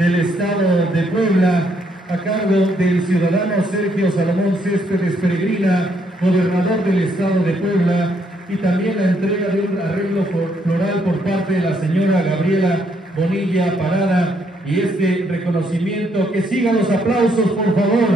del Estado de Puebla, a cargo del ciudadano Sergio Salomón Céspedes Peregrina, gobernador del Estado de Puebla, y también la entrega de un arreglo floral por parte de la señora Gabriela Bonilla Parada y este reconocimiento. Que sigan los aplausos, por favor,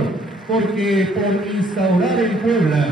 porque por instaurar en Puebla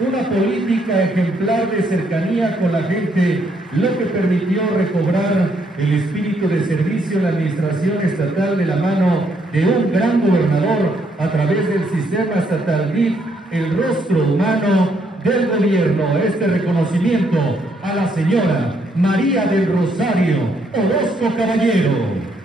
una política ejemplar de cercanía con la gente, lo que permitió recobrar el espíritu de servicio en la administración estatal de la mano de un gran gobernador a través del sistema estatal DIF, el rostro humano del gobierno. Este reconocimiento a la señora María del Rosario Orozco Caballero.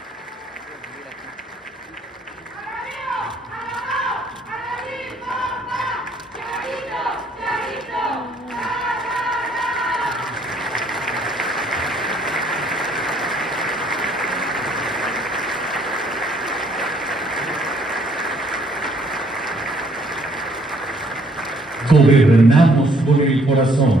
Gobernamos con el corazón.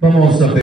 Vamos a